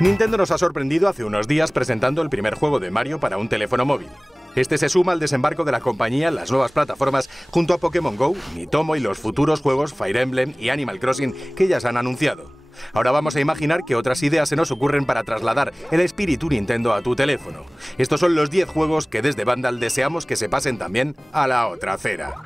Nintendo nos ha sorprendido hace unos días presentando el primer juego de Mario para un teléfono móvil. Este se suma al desembarco de la compañía en las nuevas plataformas junto a Pokémon Go, Mitomo y los futuros juegos Fire Emblem y Animal Crossing que ya se han anunciado. Ahora vamos a imaginar que otras ideas se nos ocurren para trasladar el espíritu Nintendo a tu teléfono. Estos son los 10 juegos que desde Vandal deseamos que se pasen también a la otra acera.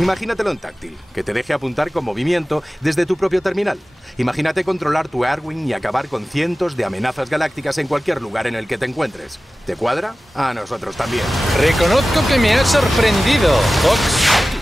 Imagínatelo en táctil, que te deje apuntar con movimiento desde tu propio terminal. Imagínate controlar tu Airwing y acabar con cientos de amenazas galácticas en cualquier lugar en el que te encuentres. ¿Te cuadra? A nosotros también. Reconozco que me ha sorprendido, Fox.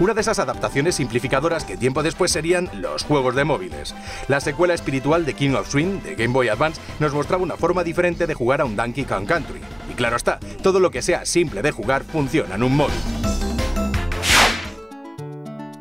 Una de esas adaptaciones simplificadoras que tiempo después serían los juegos de móviles. La secuela espiritual de King of Swing de Game Boy Advance nos mostraba una forma diferente de jugar a un Donkey Kong Country. Y claro está, todo lo que sea simple de jugar funciona en un móvil.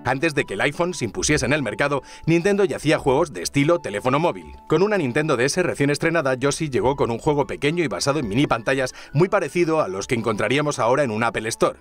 Antes de que el iPhone se impusiese en el mercado, Nintendo ya hacía juegos de estilo teléfono móvil. Con una Nintendo DS recién estrenada, Yoshi llegó con un juego pequeño y basado en mini pantallas muy parecido a los que encontraríamos ahora en un Apple Store.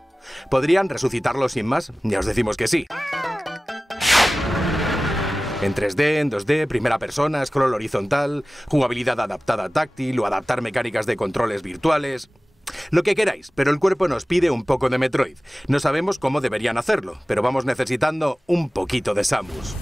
¿Podrían resucitarlo sin más? Ya os decimos que sí. En 3D, en 2D, primera persona, scroll horizontal, jugabilidad adaptada táctil o adaptar mecánicas de controles virtuales. Lo que queráis, pero el cuerpo nos pide un poco de Metroid. No sabemos cómo deberían hacerlo, pero vamos necesitando un poquito de Samus.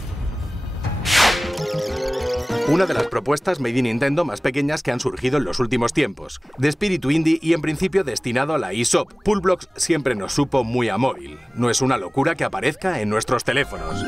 Una de las propuestas Made in Nintendo más pequeñas que han surgido en los últimos tiempos. De espíritu indie y en principio destinado a la eShop. Poolblocks siempre nos supo muy a móvil. No es una locura que aparezca en nuestros teléfonos.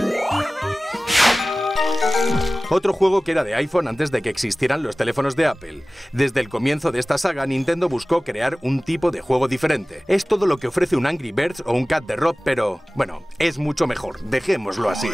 Otro juego que era de iPhone antes de que existieran los teléfonos de Apple. Desde el comienzo de esta saga, Nintendo buscó crear un tipo de juego diferente. Es todo lo que ofrece un Angry Birds o un Cat de Rock, pero bueno, es mucho mejor. Dejémoslo así.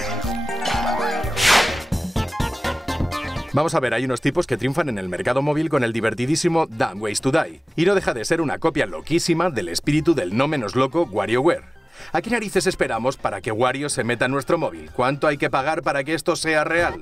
Vamos a ver, hay unos tipos que triunfan en el mercado móvil con el divertidísimo Damn Ways to Die. Y no deja de ser una copia loquísima del espíritu del no menos loco WarioWare. ¿A qué narices esperamos para que Wario se meta en nuestro móvil? ¿Cuánto hay que pagar para que esto sea real?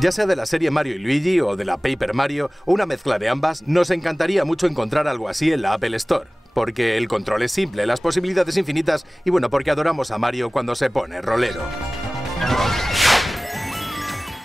Ya sea de la serie Mario y Luigi o de la Paper Mario una mezcla de ambas, nos encantaría mucho encontrar algo así en la Apple Store. Porque el control es simple, las posibilidades infinitas y bueno, porque adoramos a Mario cuando se pone rolero.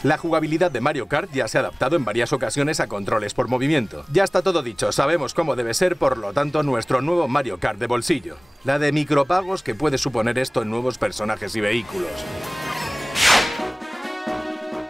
La jugabilidad de Mario Kart ya se ha adaptado en varias ocasiones a controles por movimiento. Ya está todo dicho, sabemos cómo debe ser, por lo tanto, nuestro nuevo Mario Kart de bolsillo. La de micropagos que puede suponer esto en nuevos personajes y vehículos.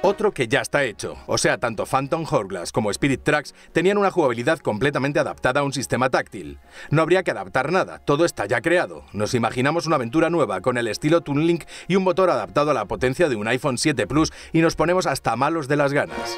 Otro que ya está hecho, o sea, tanto Phantom Hourglass como Spirit Tracks tenían una jugabilidad completamente adaptada a un sistema táctil. No habría que adaptar nada, todo está ya creado. Nos imaginamos una aventura nueva con el estilo Toon Link y un motor adaptado a la potencia de un iPhone 7 Plus y nos ponemos hasta malos de las ganas.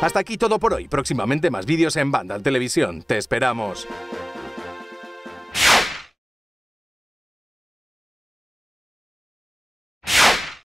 Hasta aquí todo por hoy, próximamente más vídeos en Banda Televisión, te esperamos.